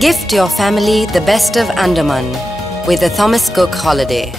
Gift your family the best of Andaman with the Thomas Cook holiday.